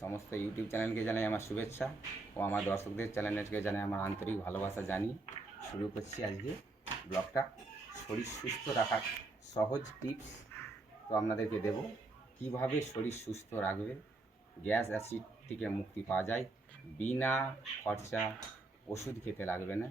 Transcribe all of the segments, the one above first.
সমস্ত ইউটিউব চ্যানেলকে জানাই আমার শুভেচ্ছা ও আমার দর্শকদের চ্যানেলকে জানাই আমার আন্তরিক ভালোবাসা জানি শুরু করছি আজকে ব্লগটা। শরীর সুস্থ রাখার সহজ টিপস তো আপনাদেরকে দেব। কীভাবে শরীর সুস্থ রাখবে? গ্যাস অ্যাসিড থেকে মুক্তি পাওয়া যায় বিনা খরচা, ওষুধ খেতে লাগবে না।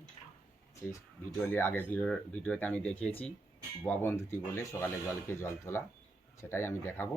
সেই ভিডিও আগের ভিডিও ভিডিওতে আমি দেখিয়েছি। ববন ধুতি বলে সকালে জল খেয়ে জল তোলা, সেটাই আমি দেখাবো।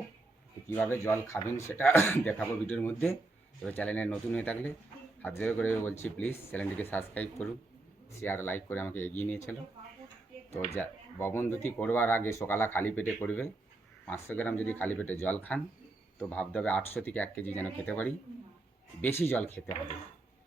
কীভাবে জল খাবেন সেটা দেখাবো ভিডিওর মধ্যে। এবার চ্যানেলে নতুন হয়ে থাকলে হাত জোর করে বলছি প্লিজ চ্যানেলটিকে সাবস্ক্রাইব করুন শেয়ার লাইক করে আমাকে এগিয়ে নিয়েছিল তো যা, ববন ধুতি করবার আগে সকালে খালি পেটে করবে। পাঁচশো গ্রাম যদি খালি পেটে জল খান, তো ভাবতে হবে আটশো থেকে এক কেজি যেন খেতে পারি। বেশি জল খেতে হবে।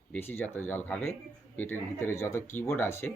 বেশি যত জল খাবে, পেটের ভিতরে যত কিবোর্ড আছে,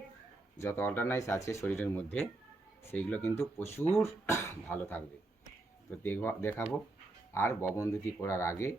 যত অর্গানাইজ আছে শরীরের মধ্যে, সেইগুলো কিন্তু প্রচুর ভালো থাকবে। তো দেখব আর ববনধুতি করার আগে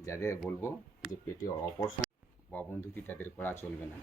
যাদের বলব যে পেটে অপারেশন ববনধুতি তাদের করা চলবে না।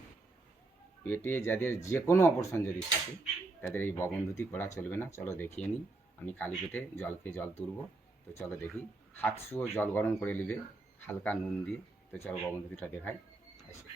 পেটে যাদের যে কোনো অপারেশন যদি থাকে, তাদের এই ববনধুতি করা চলবে না। চলো দেখিয়ে নিই। আমি খালি পেটে জল খেয়ে জল তুলবো। তো চলো দেখি। হাত শুয়েও জল গরম করে নেবে। হালকা নুন দিয়ে। তো চলো ববনধুতিটা দেখাই। আসে।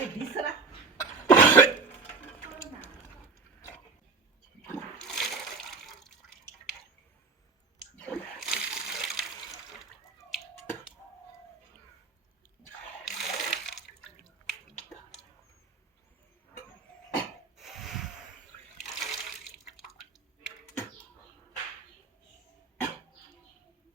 ਐਡੀ ਸਰਾ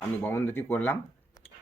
আমি বমনদতি করলাম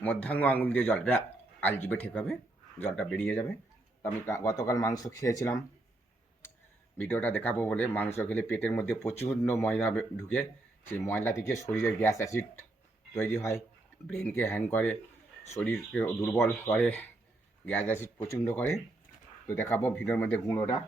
মধ্যাঙ্গ আঙুল দিয়ে জলটা আলজিবে ঠেকাবে, জলটা বেরিয়ে যাবে। তো আমি গতকাল মাংস খেয়েছিলাম। ভিডিওটা দেখাবো বলে মাংস খেলে পেটের মধ্যে প্রচণ্ড ময়লা ঢুকে, সেই ময়লা থেকে শরীরের গ্যাস অ্যাসিড তৈরি হয়, ব্রেনকে হ্যাং করে, শরীরকে দুর্বল করে, গ্যাস অ্যাসিড প্রচণ্ড করে। তো দেখাবো ভিডিওর মধ্যে গুঁড়োটা।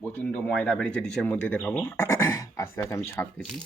প্রচণ্ড ময়লা বেরিয়েছে ডিশের মধ্যে দেখাবো। আস্তে আস্তে আমি ছাঁকতেছি।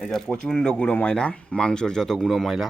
এই যা প্রচণ্ড গুঁড়ো ময়লা, মাংসর যত গুঁড়ো ময়লা।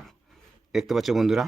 দেখতে পাচ্ছ বন্ধুরা,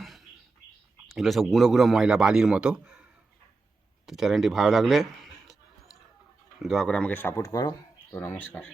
এগুলো সব গুঁড়ো গুঁড়ো ময়লা, বালির মতো। তো চ্যানেলটি ভালো লাগলে দয়া করে আমাকে সাপোর্ট করো। তো নমস্কার।